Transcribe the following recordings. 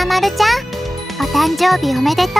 花丸ちゃんお誕生日おめでとう。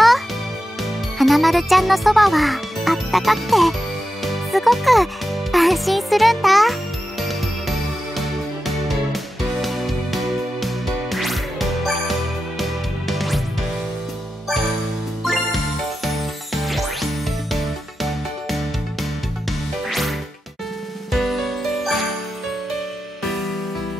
花丸ちゃんのそばはあったかくてすごく安心するんだ。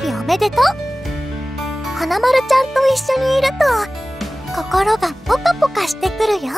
日おめでとう。花丸ちゃんと一緒にいると心がポカポカしてくるよ。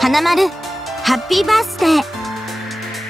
花丸ハッピーバースデー。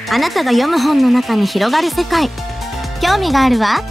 あなたが読む本の中に広がる世界。興味があるわ。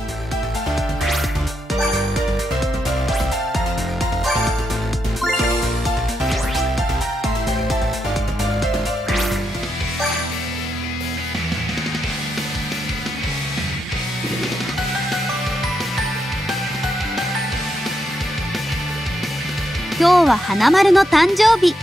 今日は花丸の誕生日。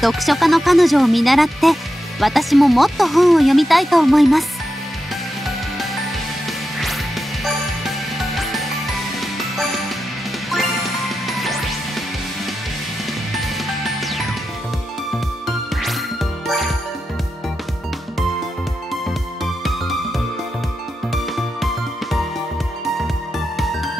読書家の彼女を見習って私ももっと本を読みたいと思います。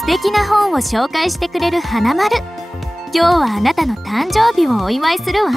素敵な本を紹介してくれる花丸。今日はあなたの誕生日をお祝いするわ。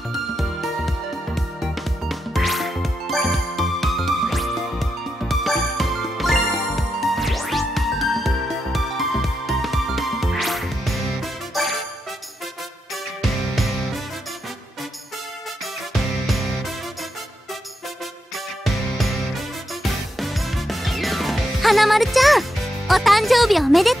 花丸ちゃんお誕生日おめでとう。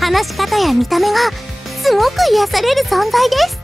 話し方や見た目がすごく癒される存在です。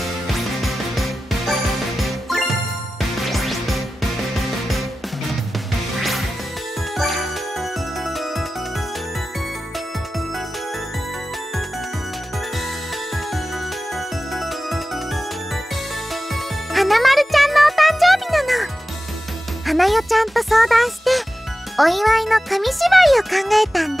姉妹を考えたんだ。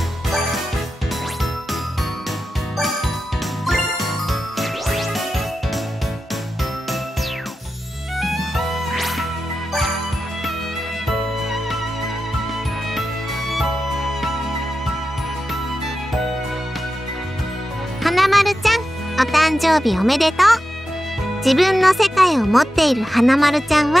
生日おめでとう。自分の世界を持っている花丸ちゃんは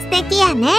素敵やね。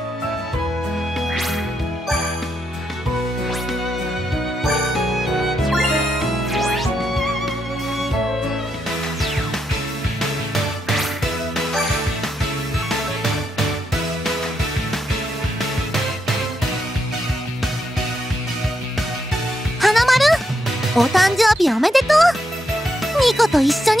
と一緒に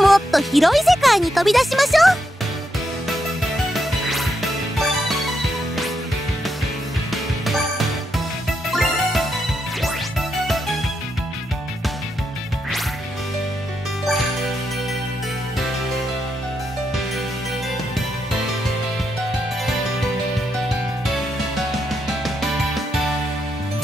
もっと広い世界に飛び出しましょう。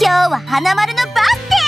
今日は花丸のバースデー。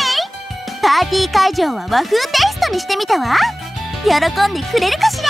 パーティー会場は和風テイストにしてみたわ。喜んでくれるかしら。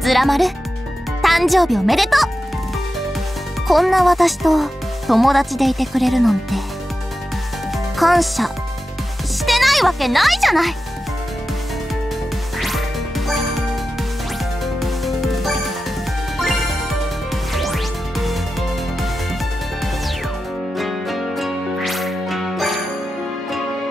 ずらまる誕生日おめでとう。こんな私と友達でいてくれるなんて。感謝。してないわけないじゃない。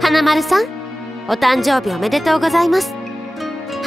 花丸さんお誕生日おめでとうございます。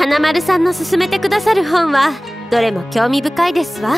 花丸さんの勧めてくださる本はどれも興味深いですわ。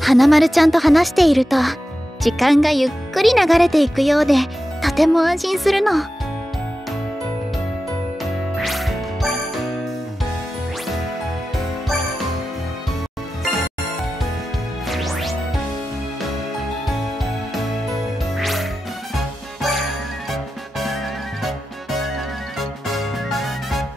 花丸ちゃんと話していると時間がゆっくり流れていくようでとても安心するの。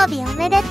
生日おめでとう。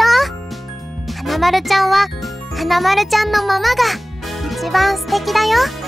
花丸ちゃんは花丸ちゃんのままが一番素敵だよ。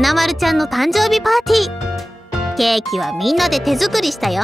花丸ちゃんの誕生日パーティー。ケーキはみんなで手作りしたよ。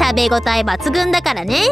食べ応え抜群だからね。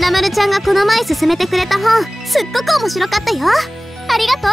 花丸ちゃんがこの前勧めてくれた本すっごく面白かったよ。ありがとう。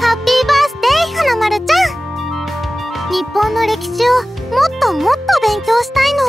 ハッピーバースデー花丸ちゃん。日本の歴史をもっともっと勉強したいの。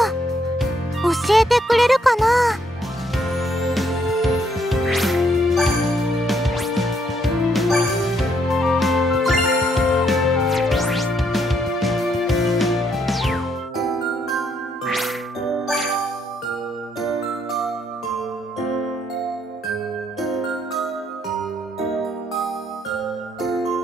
教えてくれるかな？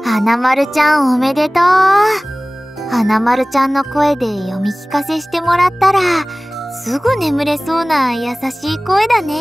花丸ちゃんおめでとう。花丸ちゃんの声で読み聞かせしてもらったらすぐ眠れそうな優しい声だね。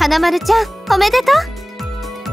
花丸ちゃんおめでとう。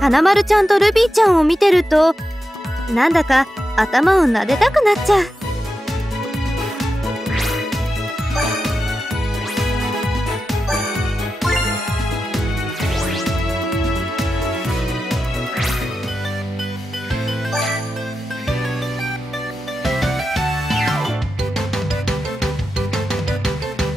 花丸ちゃんとルビーちゃんを見てるとなんだか頭を撫でたくなっちゃう。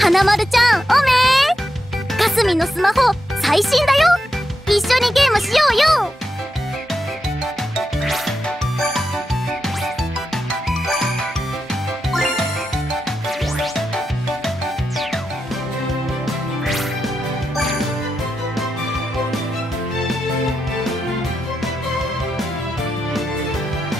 花丸ちゃんおめー。かすみのスマホ最新だよ。一緒にゲームしようよ。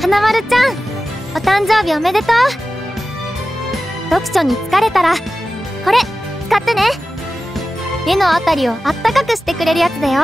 花丸ちゃんお誕生日おめでとう。読書に疲れたらこれ使ってね。目のあたりをあったかくしてくれるやつだよ。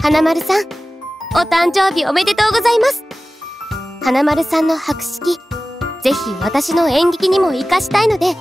花丸さんお誕生日おめでとうございます。花丸さんの博識ぜひ私の演劇にも活かしたいので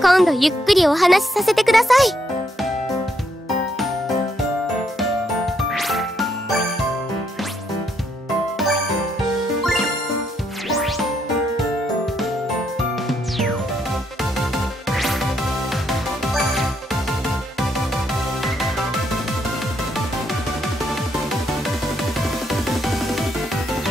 今度ゆっくりお話しさせてください。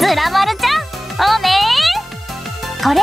ズラ丸ちゃんおめーこれ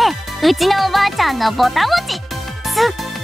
うちのおばあちゃんのぼたもち。すっ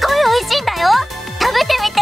ごい美味しいんだよ。食べてみて。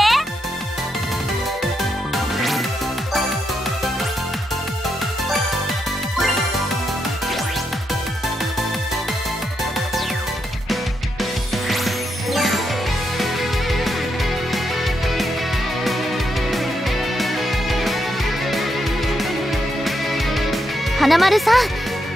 花丸さん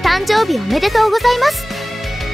誕生日おめでとうございます。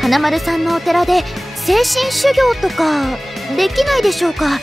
花丸さんのお寺で精神修行とかできないでしょうか？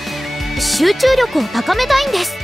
集中力を高めたいんです。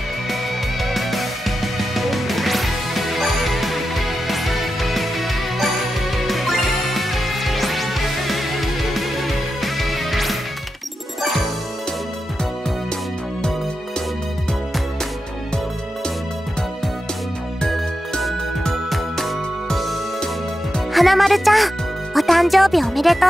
花丸ちゃんお誕生日おめでとう。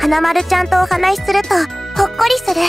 花丸ちゃんとお話しするとほっこりする。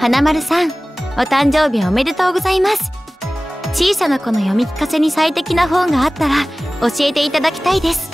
花丸さんお誕生日おめでとうございます。小さな子の読み聞かせに最適な本があったら教えていただきたいです。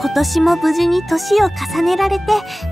今年も無事に年を重ねられて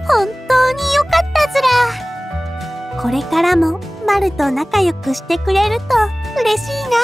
本当によかったずら。これからもマルと仲良くしてくれると嬉しいな。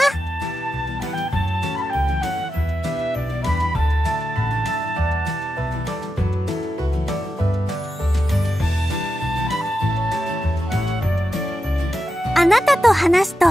あなたと話すと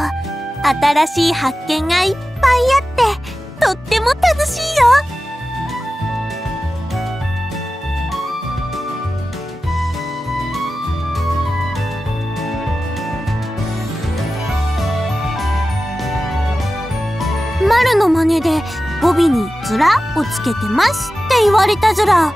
新しい発見がいっぱいあってとっても楽しいよ。金で語尾に「ズラ」をつけてますって言われたずら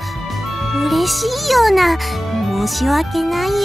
嬉しいような。申し訳ないよ。